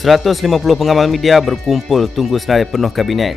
150 pengamal media berkumpul tunggu senarai penuh kabinet.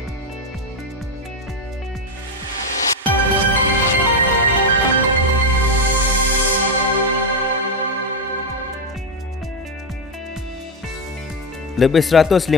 Lebih 150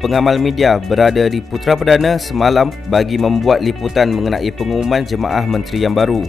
pengamal media berada di Putra Perdana semalam bagi membuat liputan mengenai pengumuman jemaah menteri yang baru.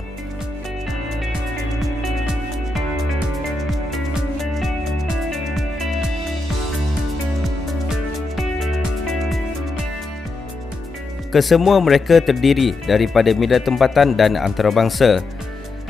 Kesemua mereka terdiri daripada media tempatan dan antarabangsa.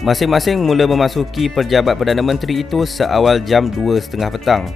Masing-masing mula memasuki pejabat Perdana Menteri itu seawal jam 2.30 petang.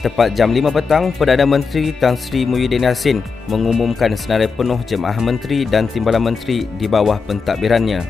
Tepat jam 5 petang, Perdana Menteri Tan Sri Muhyiddin Yassin mengumumkan senarai penuh jemaah menteri dan timbalan menteri di bawah pentadbirannya.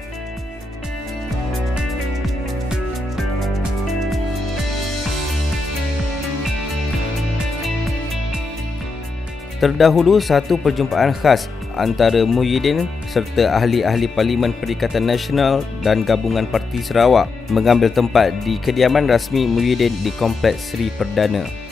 Terdahulu satu perjumpaan khas antara Muhyiddin serta ahli-ahli Parlimen Perikatan Nasional dan Gabungan Parti Sarawak mengambil tempat di kediaman rasmi Muhyiddin di Kompleks Sri Perdana.